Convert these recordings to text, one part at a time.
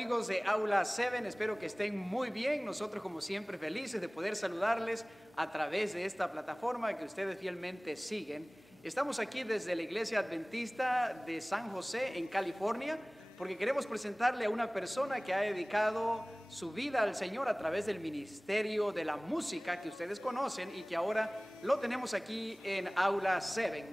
amigos de Aula 7? Espero que estén muy bien. Nosotros como siempre felices de poder saludarles a través de esta plataforma que ustedes fielmente siguen. Estamos aquí desde la Iglesia Adventista de San José en California porque queremos presentarle a una persona que ha dedicado su vida al Señor a través del ministerio de la música que ustedes conocen y que ahora lo tenemos aquí en Aula 7.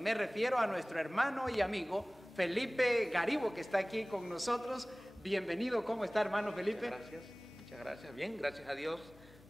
Me refiero a nuestro hermano y amigo Felipe Garibo que está aquí con nosotros. Bienvenido, ¿cómo está hermano Felipe? Muchas gracias, muchas gracias. Bien, gracias a Dios.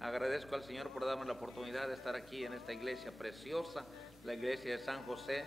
Agradezco al Señor por darme la oportunidad de estar aquí en esta iglesia preciosa, la iglesia de San José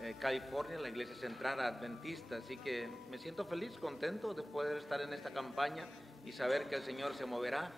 eh, California, la Iglesia Central Adventista. Así que me siento feliz, contento de poder estar en esta campaña y saber que el Señor se moverá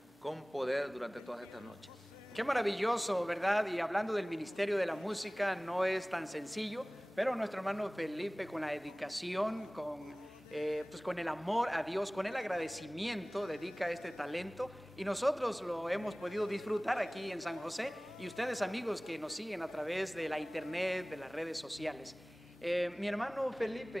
con poder durante todas estas noches. Qué maravilloso, ¿verdad? Y hablando del ministerio de la música, no es tan sencillo, pero nuestro hermano Felipe con la dedicación, con eh, pues con el amor a Dios, con el agradecimiento, dedica este talento y nosotros lo hemos podido disfrutar aquí en San José y ustedes amigos que nos siguen a través de la internet, de las redes sociales. Eh, mi hermano Felipe,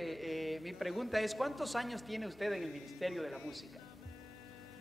eh, mi pregunta es, ¿cuántos años tiene usted en el Ministerio de la Música?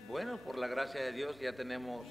Bueno, por la gracia de Dios ya tenemos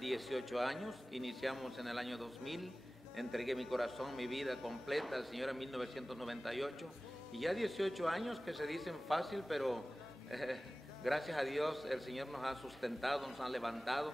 18 ah, años, iniciamos en el año 2000, entregué mi corazón, mi vida completa al Señor en 1998 y ya 18 años que se dicen fácil, pero eh, gracias a Dios el Señor nos ha sustentado, nos ha levantado.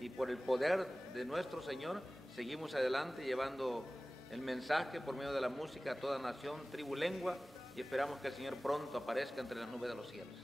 Y por el poder de nuestro Señor seguimos adelante llevando el mensaje por medio de la música a toda nación, tribu, lengua. Y esperamos que el Señor pronto aparezca entre las nubes de los cielos.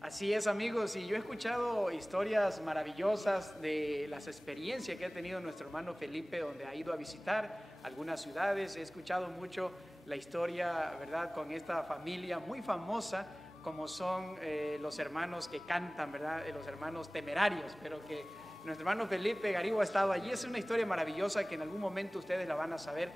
Así es amigos, y yo he escuchado historias maravillosas de las experiencias que ha tenido nuestro hermano Felipe, donde ha ido a visitar algunas ciudades, he escuchado mucho la historia, ¿verdad?, con esta familia muy famosa como son eh, los hermanos que cantan, ¿verdad?, eh, los hermanos temerarios, pero que nuestro hermano Felipe Garibo ha estado allí. Es una historia maravillosa que en algún momento ustedes la van a saber.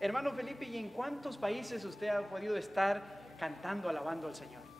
Hermano Felipe, ¿y en cuántos países usted ha podido estar cantando, alabando al Señor?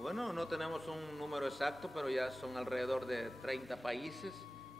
Bueno, no tenemos un número exacto, pero ya son alrededor de 30 países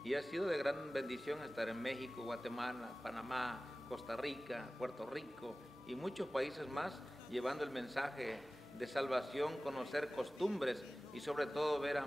y ha sido de gran bendición estar en México, Guatemala, Panamá, Costa Rica, Puerto Rico, y muchos países más llevando el mensaje de salvación, conocer costumbres y sobre todo ver a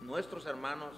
nuestros hermanos,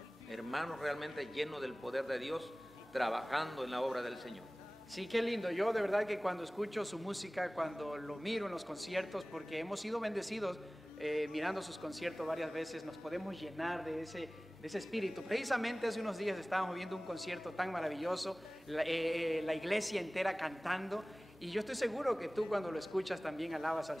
hermanos realmente llenos del poder de Dios, trabajando en la obra del Señor. Sí, qué lindo. Yo de verdad que cuando escucho su música, cuando lo miro en los conciertos, porque hemos sido bendecidos eh, mirando sus conciertos varias veces, nos podemos llenar de ese, de ese espíritu. Precisamente hace unos días estábamos viendo un concierto tan maravilloso, eh, eh, la iglesia entera cantando y yo estoy seguro que tú cuando lo escuchas también alabas al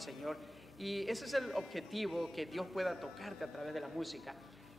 Señor. Y ese es el objetivo, que Dios pueda tocarte a través de la música.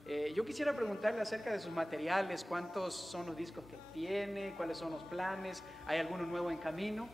Eh, yo quisiera preguntarle acerca de sus materiales, cuántos son los discos que tiene, cuáles son los planes, ¿hay alguno nuevo en camino?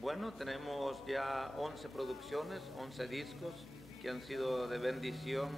Bueno, tenemos ya 11 producciones, 11 discos que han sido de bendición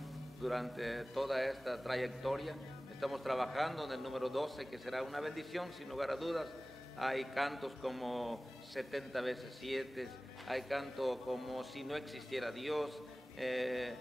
durante toda esta trayectoria. Estamos trabajando en el número 12, que será una bendición, sin lugar a dudas, hay cantos como 70 veces 7, hay cantos como Si no existiera Dios, eh,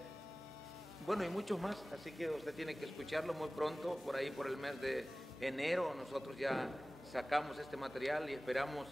bueno, y muchos más, así que usted tiene que escucharlo muy pronto, por ahí por el mes de enero, nosotros ya sacamos este material y esperamos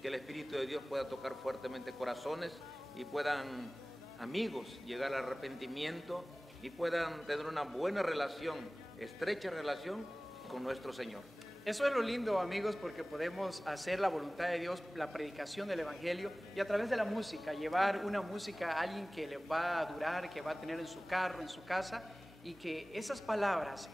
que el Espíritu de Dios pueda tocar fuertemente corazones y puedan amigos llegar al arrepentimiento y puedan tener una buena relación, estrecha relación con nuestro Señor. Eso es lo lindo, amigos, porque podemos hacer la voluntad de Dios, la predicación del Evangelio y a través de la música, llevar una música a alguien que le va a durar, que va a tener en su carro, en su casa, y que esas palabras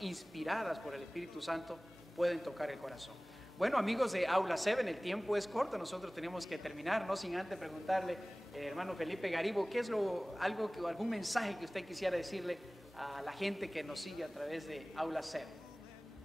inspiradas por el Espíritu Santo pueden tocar el corazón. Bueno, amigos de Aula 7, el tiempo es corto, nosotros tenemos que terminar, no sin antes preguntarle, eh, hermano Felipe Garibo, ¿qué es lo, algo que, algún mensaje que usted quisiera decirle a la gente que nos sigue a través de Aula 7?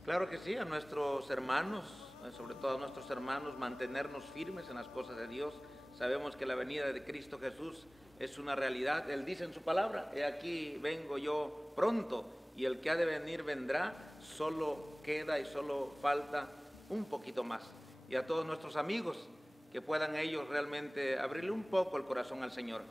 Claro que sí, a nuestros hermanos, eh, sobre todo a nuestros hermanos, mantenernos firmes en las cosas de Dios. Sabemos que la venida de Cristo Jesús es una realidad. Él dice en su palabra, he aquí vengo yo pronto y el que ha de venir vendrá, solo queda y solo falta un poquito más. Y a todos nuestros amigos, que puedan ellos realmente abrirle un poco el corazón al Señor.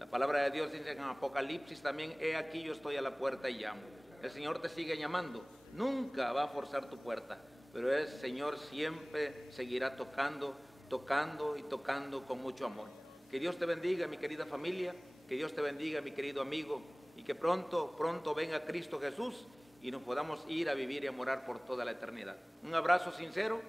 La palabra de Dios dice en Apocalipsis también, he aquí yo estoy a la puerta y llamo el Señor te sigue llamando. Nunca va a forzar tu puerta, pero el Señor siempre seguirá tocando, tocando y tocando con mucho amor. Que Dios te bendiga, mi querida familia, que Dios te bendiga, mi querido amigo, y que pronto, pronto venga Cristo Jesús y nos podamos ir a vivir y a morar por toda la eternidad. Un abrazo sincero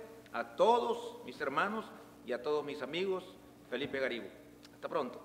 a todos mis hermanos y a todos mis amigos. Felipe Garibo. Hasta pronto.